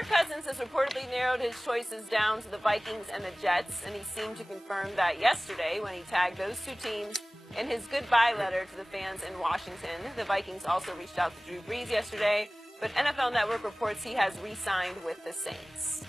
Kirk Cousins has reportedly narrowed his choices down to the Vikings and the Jets, and he seemed to confirm that yesterday when he tagged those two teams in his goodbye letter to the fans in Washington. The Vikings also reached out to Drew Brees yesterday, but NFL Network reports he has re signed with the Saints.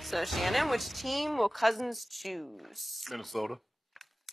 So, Shannon, which team will Cousins choose? Minnesota,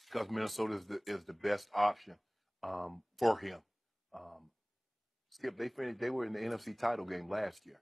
because Minnesota is the, is the best option um, for him. Um, Skip, they finished. They were in the NFC title game last year.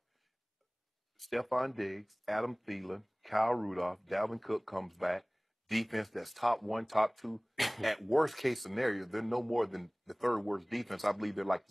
Stefon Diggs, Adam Thielen, Kyle Rudolph, Dalvin Cook comes back. Defense that's top one, top two. At worst case scenario, they're no more than the third worst defense. I believe they're like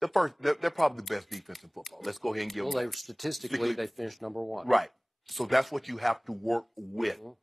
the first. They're, they're probably the best defense in football. Let's go ahead and give. Well, them they statistically they finished number one. Right. So that's what you have to work with. Mhm.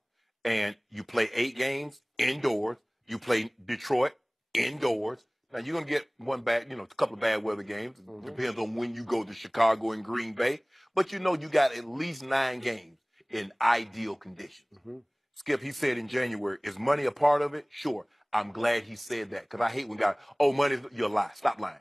And you play eight games indoors. You play Detroit indoors. Now you're gonna get one bad, you know, a couple of bad weather games. Mhm. Depends on when you go to Chicago and Green Bay. But you know you got at least nine games in ideal conditions. Mhm. Skip, he said in January, is money a part of it? Sure. I'm glad he said that because I hate when guys, oh, money, you're lying. Stop lying.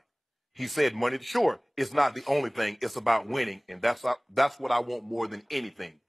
He said money, sure, it's not the only thing. It's about winning. And that's, that's what I want more than anything.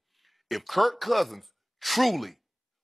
If Kirk Cousins truly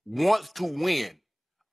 wants to win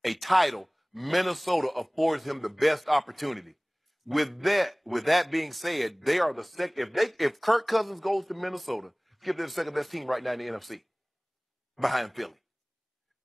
a title, Minnesota affords him the best opportunity. With that, with that being said, they are the second. If they, if Kirk Cousins goes to Minnesota, Skip, they're the second best team right now in the NFC, behind Philly.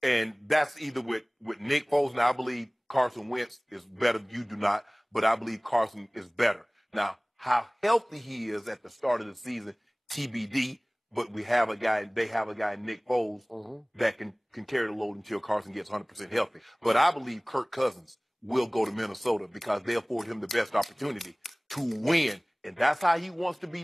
And that's either with, with Nick Foles. Now, I believe Carson Wentz is better. You do not, but I believe Carson is better. Now, how healthy he is at the start of the season, TBD. But we have a guy, they have a guy, Nick Foles, Mhm. that can, can carry the load until Carson gets 100% healthy. But I believe Kirk Cousins will go to Minnesota because they afford him the best opportunity to win. And that's how he wants to be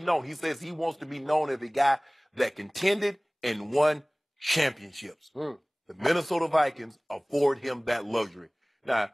known. He says he wants to be known as a guy that contended and won championships. Hmm. The Minnesota Vikings afford him that luxury. Now,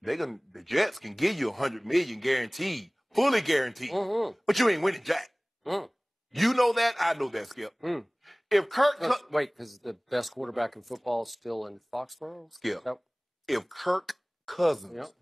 they can the Jets can give you a hundred million guaranteed, fully guaranteed, Mhm. but you ain't winning jack. Mm. You know that, I know that, Skip. Mm. If Kirk Uh, Co- wait, because the best quarterback in football is still in Foxborough. Skip, That- if Kirk Cousins, Yep.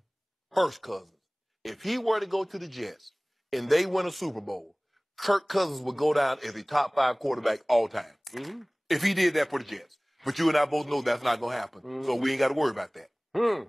first Cousins, if he were to go to the Jets and they win a Super Bowl, Kirk Cousins would go down as a top five quarterback all time. Mhm. If he did that for the Jets. But you and I both know that's not going to happen. So we ain't got to worry about that. Hmm.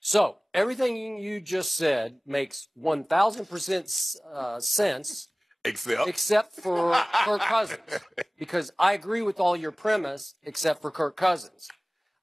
So everything you just said makes one thousand percent uh, sense, Except, except for Kirk Cousins, because I agree with all your premise, except for Kirk Cousins.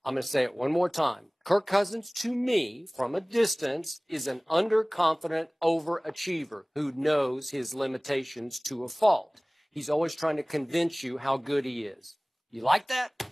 I'm going to say it one more time. Kirk Cousins, to me, from a distance, is an underconfident overachiever who knows his limitations to a fault. He's always trying to convince you how good he is. You like that?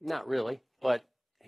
Not really, but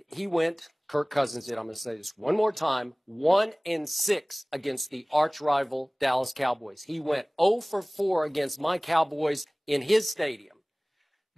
he went, Kirk Cousins did, I'm going to say this one more time, one and six against the arch rival Dallas Cowboys. He went 0 for 4 against my Cowboys in his stadium.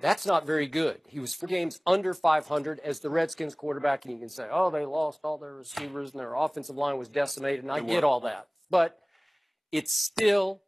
That's not very good. He was four games under 500 as the Redskins quarterback, and you can say, oh, they lost all their receivers and their offensive line was decimated, and I get all that. But it's still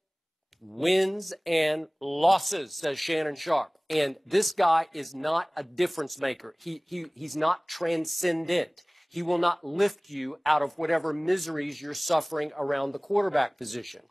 wins and losses, says Shannon Sharpe. And this guy is not a difference maker. He, he, he's not transcendent. He will not lift you out of whatever miseries you're suffering around the quarterback position.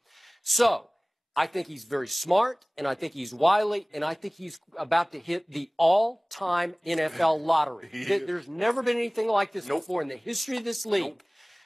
So I think he's very smart, and I think he's wily, and I think he's about to hit the all-time NFL lottery. He There- is. Never been anything like this Nope. before in the history of this league.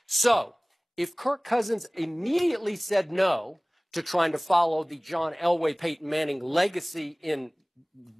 So, if Kirk Cousins immediately said no to trying to follow the John Elway, Peyton Manning legacy in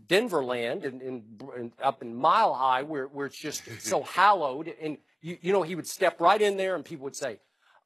Denver land and, up in Mile High, where, where it's just so hallowed, and you, you know he would step right in there, and people would say,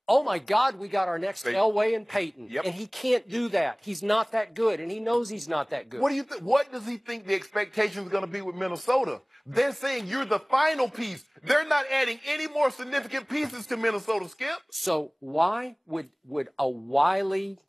"Oh my God, we got our next Say- Elway and Peyton," Yep. and he can't do that. He's not that good, and he knows he's not that good. What do you think? What does he think the expectation is going to be with Minnesota? They're saying you're the final piece. They're not adding any more significant pieces to Minnesota, Skip. So why would would a wily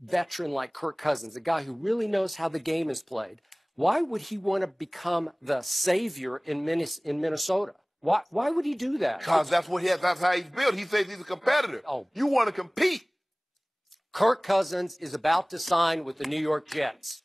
veteran like Kirk Cousins, a guy who really knows how the game is played, why would he want to become the savior in in Minnesota? Why why would he do that? Because that's what he has. That's how he's built. He says he's a competitor. Oh. You want to compete. Kirk Cousins is about to sign with the New York Jets.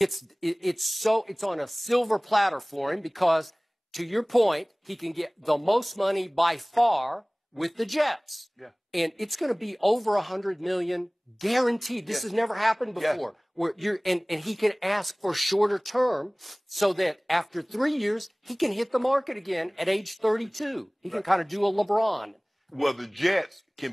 It's it, it's so it's on a silver platter for him because to your point, he can get the most money by far with the Jets. Yeah. And it's going to be over a hundred million guaranteed. This Yes. has never happened before. Where you're and, and he can ask for shorter term so that after three years he can hit the market again at age 32. He can kind of do a LeBron. Well, the Jets can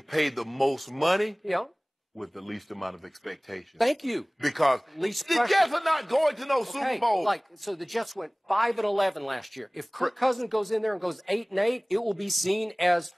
pay the most money know, with the least amount of expectation. thank you. because Least the pressure. Jets are not going to no Super Bowl. Like so, the Jets went five and eleven last year. If Kirk Cousins goes in there and goes eight and eight, it will be seen as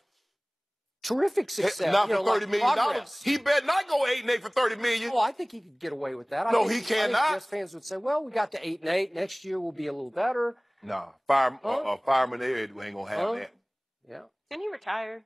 terrific success. not you for know, like thirty million dollars. He better not go eight and eight for thirty million. Oh, I think he could get away with that. I No, think, he I think cannot. Jets fans would say, "Well, we got to eight and eight. Next year we'll be a little better." Nah, fire, Huh? uh, uh, fireman there ain't gonna have Huh? that. Yeah. Didn't he retire?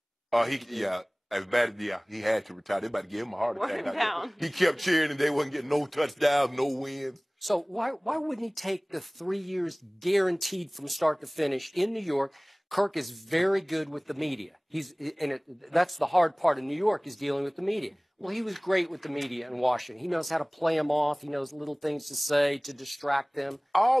Uh, he yeah, as bad as yeah, he had to retire. They about to give him a heart attack. him out there. down. He kept cheering, and they wasn't getting no touchdowns, no wins. So why why wouldn't he take the three years guaranteed from start to finish in New York? Kirk is very good with the media. He's and it, that's the hard part in New York is dealing with the media. Well, he was great with the media in Washington. He knows how to play them off. He knows little things to say to distract them. All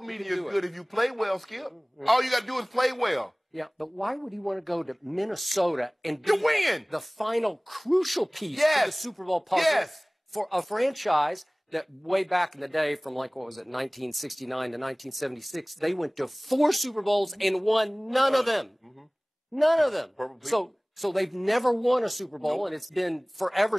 media is do it. good if you play well, Skip. Mhm. All you got to do is play well. Yeah, but why would he want to go to Minnesota and be To win. the final crucial piece to the Super Bowl puzzle Yes. for a franchise that way back in the day, from like what was it, 1969 to 1976, they went to four Super Bowls and won none of them. Mhm. None of them. Purple So, so they've never won a Super Bowl, Nope. and it's been forever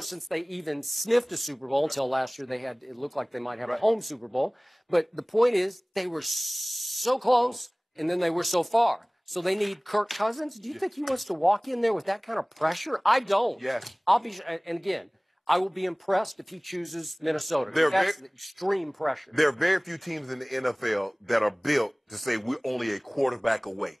since they even sniffed a Super Bowl. Until last year, they had it looked like they might have Right. a home Super Bowl. But the point is, they were so close, and then they were so far. So they need Kirk Cousins. Do you think he wants to walk in there with that kind of pressure? I don't. Yes. I'll be, and again, I will be impressed if he chooses Minnesota. They're That's very- extreme pressure. There are very few teams in the NFL that are built to say we're only a quarterback away.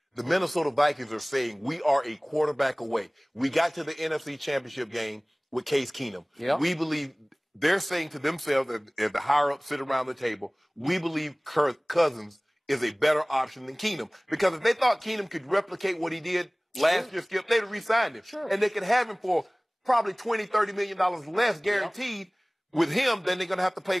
The Minnesota Vikings are saying we are a quarterback away. We got to the NFC Championship game with Case Keenum. Yeah. We believe they're saying to themselves, as, as the higher ups sit around the table, we believe Kirk Cousins is a better option than Keenum. Because if they thought Keenum could replicate what he did last Sure. year, Skip, they'd have re-signed him. Sure. And they could have him for probably 20, 30 million dollars less guaranteed with him than they're going to have to pay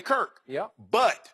Kirk. yeah. But,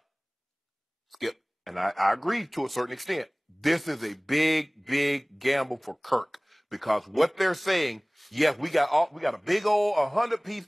Skip, and I, I agree to a certain extent, this is a big, big gamble for Kirk because what they're saying, yes, we got all, we got a big old 100 piece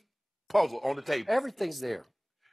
puzzle on the table. Everything's there.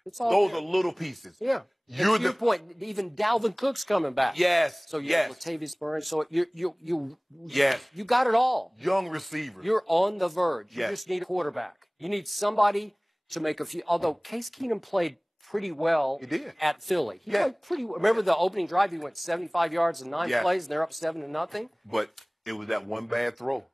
It's all Those there. are little pieces. Yeah. You're and to your the- point. Even Dalvin Cook's coming back. Yes. So you yes. have Latavius Murray. So you you you Yes. you got it all. Young receiver. You're on the verge. You Yes. just need a quarterback. You need somebody to make a few. Although Case Keenum played pretty well He did. at Philly. He Yeah. played pretty well. Remember the opening drive? He went 75 yards in nine Yeah. plays, and they're up seven to nothing. but it was that one bad throw.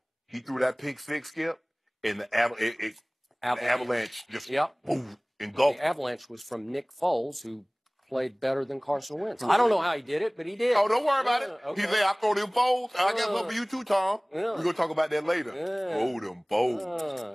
He threw that pick six, Skip, and the, av- it, it, the avalanche just Yep. boom, engulfed. The avalanche was from Nick Foles, who played better than Carson Wentz. I don't know how he did it, but he did. Oh, don't worry about it. Yeah, okay. He said, I throw them folds. I got Uh, something for you too, Tom. yeah. We're going to talk about that later. Yeah. Oh, them folds. Ah.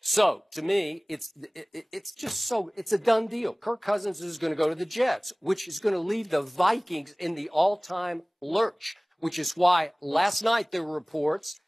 So to me, it's it, it- it's just so it's a done deal. Kirk Cousins is going to go to the Jets, which is going to leave the Vikings in the all-time lurch. Which is why last night there were reports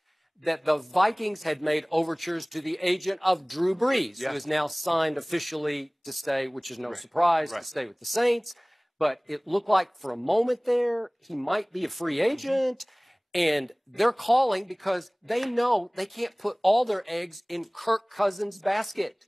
that the Vikings had made overtures to the agent of Drew Brees, Yeah. who is now signed officially to stay, which is no Right. surprise Right. to stay with the Saints. But it looked like for a moment there he might be a free Mm-hmm. agent. And they're calling because they know they can't put all their eggs in Kirk Cousins' basket.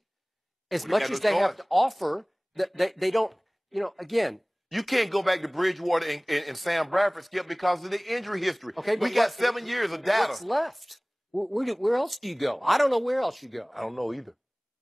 As Well, much as they have to offer, that they, they don't, you know, again, You can't go back to Bridgewater and, and, and Sam Bradford, Skip, because of the injury history. okay, we got what- seven years of data. what's left? Where, where, do, where else do you go? I don't know where else you go. I don't know either.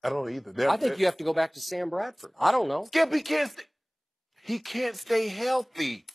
I don't know either. They're- I think you have to go back to Sam Bradford. I don't know. Skip, he can't. Stay, he can't stay healthy,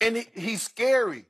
and he, he's scary.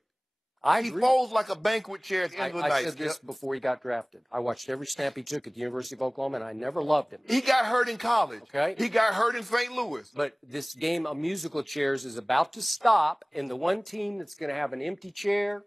I he agree. folds like a banquet chair at the I, end of the I night. said this before he got drafted. I watched every snap he took at the University of Oklahoma, and I never loved him. He got hurt in college. Okay. He got hurt in St. Louis. But this game of musical chairs is about to stop, and the one team that's going to have an empty chair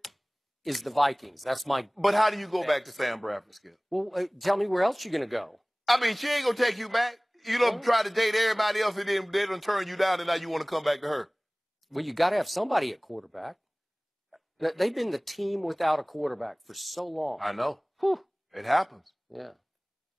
is the Vikings. That's my. But how do you go back to Sam Bradford, Skip? Well, uh, tell me where else you're going to go. I mean, she ain't gonna take you back. You don't try to date everybody else, and then they don't turn you down, and now you want to come back to her. Well, you got to have somebody at quarterback. They've been the team without a quarterback for so long. I know Whew. it happens. Yeah,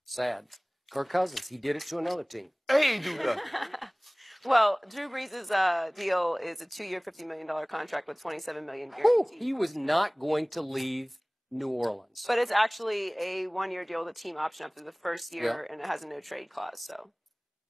sad. Kirk Cousins, he did it to another team. They ain't do nothing. well, Drew Brees' uh, deal is a two-year, $50 million contract with 27 million Whew, guaranteed. he was not going to leave New Orleans. But it's actually a one-year deal with a team option after the first year, and it has a no trade clause. So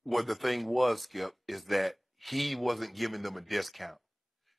What the thing was, Skip, is that he wasn't giving them a discount.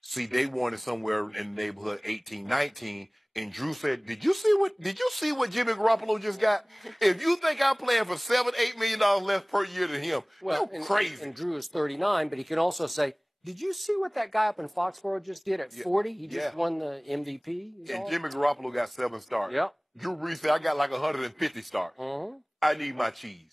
See, they wanted somewhere in the neighborhood 18, 19, and Drew said, "Did you see what? Did you see what Jimmy Garoppolo just got? if you think I'm playing for seven, eight million dollars less per year than him, well, you're and, crazy." And Drew is 39, but he can also say, "Did you see what that guy up in Foxborough just did at 40? He just Yeah. won the MVP." He's and all- Jimmy Garoppolo got seven stars. Yep. Drew Brees said, "I got like 150 stars. Mhm. I need my cheese."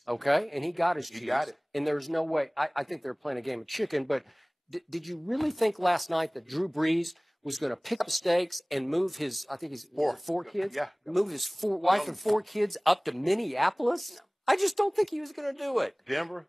Okay, and he got his He cheese. got it. And there's no way. I, I think they're playing a game of chicken. But d- did you really think last night that Drew Brees was going to pick up stakes and move his? I think he's Four. four kids. Yeah. Move his four wife and four kids up to Minneapolis. I just don't think he was going to do it. Denver.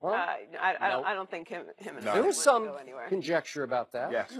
Huh? uh, I, I, No. don't, I don't think him, him and No. I there was some go conjecture about that. Yes.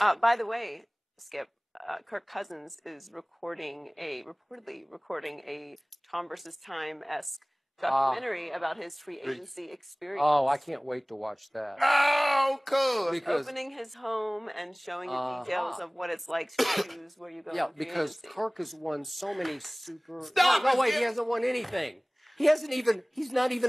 Uh, by the way, Skip, uh, Kirk Cousins is recording a reportedly recording a Tom versus Time esque. Documentary about his free agency experience. Oh, I can't wait to watch that. Oh, cuz. Because Opening his home and showing you Uh-huh. details of what it's like to choose where you go. yeah, because agency. Kirk has won so many super. Stop no, it, no, wait, he hasn't won anything. He hasn't even. He's not even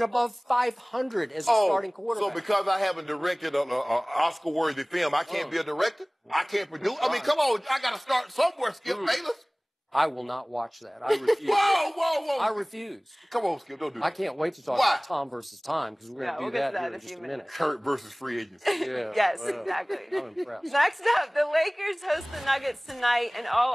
above 500 as a Oh, starting quarterback. so because I haven't directed an Oscar-worthy film, I can't Mm. be a director. I can't produce. I mean, come on, I got to start somewhere. Skip Mm. Bayless. I will not watch that. I refuse. Whoa, whoa, whoa! I refuse. come on, Skip, don't do that. I can't wait to talk Why? about Tom versus Time because we're going to we'll do to that, that here in in a just few a minute. minutes. Kurt versus free agency. Yeah, yes, well, exactly. I'm impressed. Next up, the Lakers host the Nuggets tonight, and all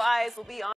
eyes will be on.